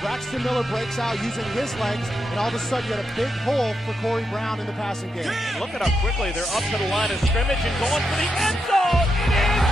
Braxton Miller breaks out using his legs, and all of a sudden you had a big hole for Corey Brown in the passing game. Look at how quickly they're up to the line of scrimmage and going for the end zone. It is!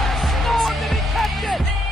Oh, did he catch it?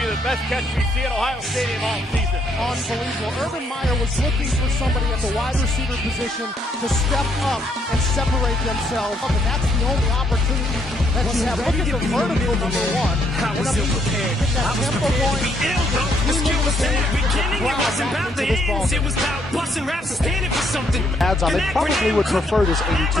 Be the best catch we see at Ohio Stadium all season. Unbelievable. Urban Meyer was looking for somebody at the wide receiver position to step up and separate themselves, and that's the only opportunity that you have. Look at the vertical number one. I was ill prepared. That I was tempo prepared going. to be ill though. The skill was there at the beginning. It wasn't about the ends. It was about busting raps and standing for something. Ads on. They probably would prefer this 82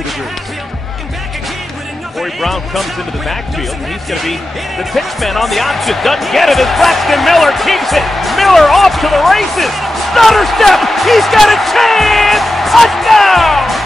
degrees. Corey Brown comes into the backfield. And he's going to be the pitch man on the option. Doesn't get it as Braxton Miller keeps it. Miller off to the races. Stutter step. He's got a chance. Touchdown.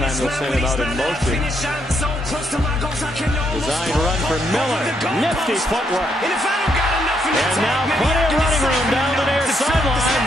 Time they'll send it out in motion. Design run for Miller. Nifty footwork. And now plenty of running room down the near sideline.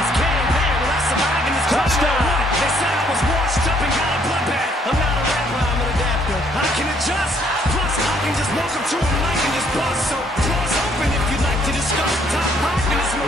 Touchdown. I was up and got a bloodbath. I'm not a I'm an adapter. I can adjust. Plus, I can just walk up to a mic and just. So, open if you'd like to discuss.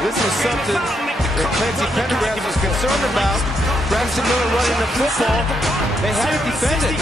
This was something that Clancy Pendergast was concerned about. Braxton Miller running the football. They had it defended.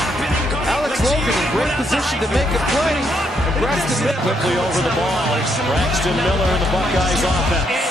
Alex Logan in great position to make a play. And Braxton Miller Quickly over the ball. Braxton Miller and the Buckeyes offense.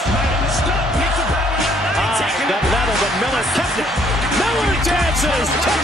High, got level, but Miller kept it. Miller dances.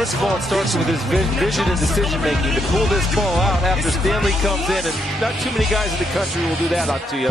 First of all, it starts with his vision and decision making to pull this ball out after Stanley comes in, and not too many guys in the country will do that out to you.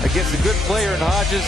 Against a good player in Hodges,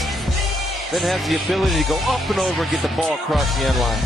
then has the ability to go up and over and get the ball across the end line.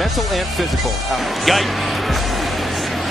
Mental and physical. Guiton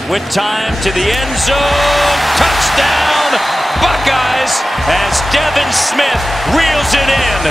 with time to the end zone. Touchdown, Buckeyes, as Devin Smith reels it in.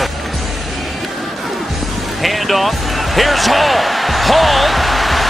Handoff. Here's. Hall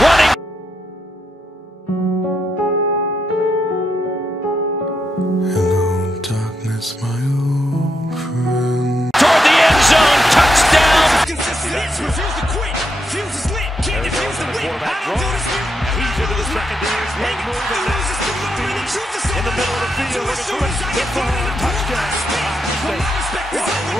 running.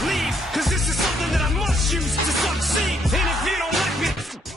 Believe. Cause this is something that I must use to succeed. And if you don't like me,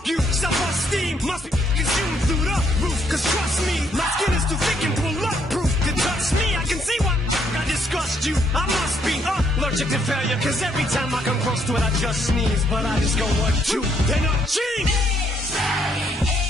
you self-esteem must be consumed through the roof. Cause trust me, my skin is too thick and bulletproof to touch me. I can see why I disgust you. I must be allergic to failure. Cause every time I come close to it, I just sneeze. But I just go one, two, then a cheese.